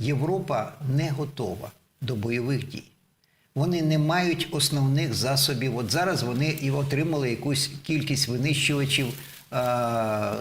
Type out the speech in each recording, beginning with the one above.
Європа не готова до бойових дій. Вони не мають основних засобів. От зараз вони і отримали якусь кількість винищувачів а,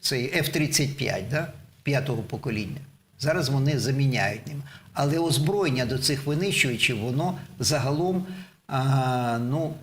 цей F-35, да? п'ятого покоління. Зараз вони заміняють ним. Але озброєння до цих винищувачів, воно загалом, а, ну,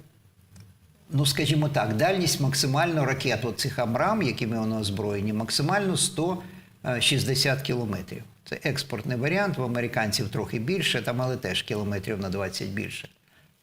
ну, скажімо так, дальність максимально ракет от цих Амрам, якими вони озброєні, максимально 160 кілометрів. Це експортний варіант, в американців трохи більше, там, але теж кілометрів на 20 більше.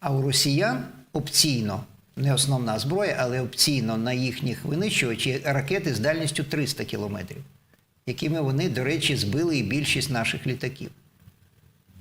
А у росіян опційно, не основна зброя, але опційно на їхніх винищувачі ракети з дальністю 300 кілометрів, якими вони, до речі, збили і більшість наших літаків.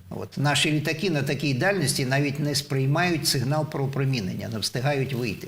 От. Наші літаки на такій дальності навіть не сприймають сигнал про опромінення, не встигають вийти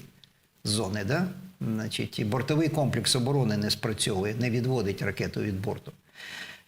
з зони. Да? Значить, бортовий комплекс оборони не спрацьовує, не відводить ракету від борту.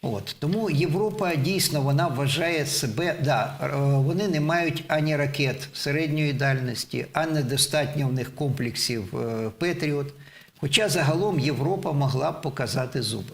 От. Тому Європа дійсно вона вважає себе, да, е, вони не мають ані ракет середньої дальності, ані недостатньо в них комплексів е, Петріот. Хоча загалом Європа могла б показати зуби.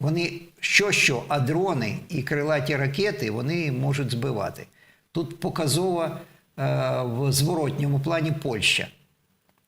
Вони що що, а дрони і крилаті ракети вони можуть збивати. Тут показова е, в зворотньому плані Польща,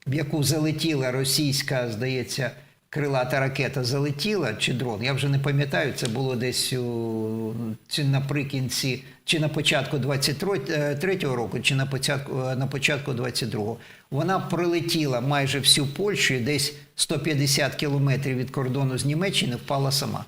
в яку залетіла російська, здається, крилата ракета залетіла чи дрон. Я вже не пам'ятаю, це було десь у, чи наприкінці, чи на початку 23-го року, чи на початку, на початку 22-го. Вона пролетіла майже всю Польщу і десь 150 кілометрів від кордону з Німеччини впала сама.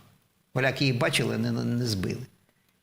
Поляки її бачили, не, не збили.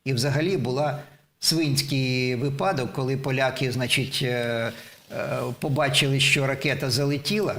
І взагалі була свинський випадок, коли поляки, значить, е, е, побачили, що ракета залетіла,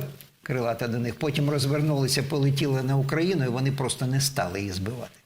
крилата до них, потім розвернулися, полетіли на Україну, і вони просто не стали її збивати.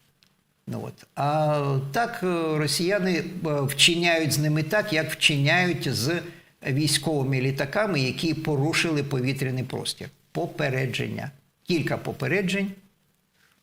Ну, от. А так е, росіяни е, вчиняють з ними так, як вчиняють з військовими літаками, які порушили повітряний простір. Попередження. Кілька попереджень.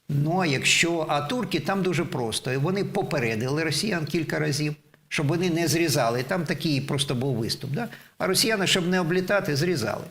Ну, а якщо. А турки там дуже просто. І Вони попередили росіян кілька разів, щоб вони не зрізали. Там такий просто був виступ. Да? А росіяни, щоб не облітати, зрізали.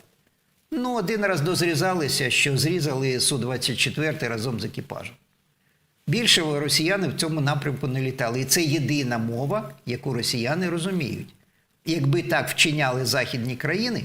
Ну, один раз дозрізалися, що зрізали Су-24 разом з екіпажем. Більше росіяни в цьому напрямку не літали. І це єдина мова, яку росіяни розуміють. Якби так вчиняли західні країни,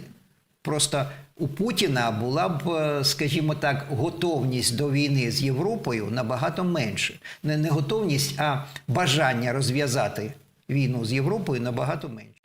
просто у Путіна була б, е, скажімо так, готовність до війни з Європою набагато менше. Не готовність, а бажання розв'язати війну з Європою набагато менше.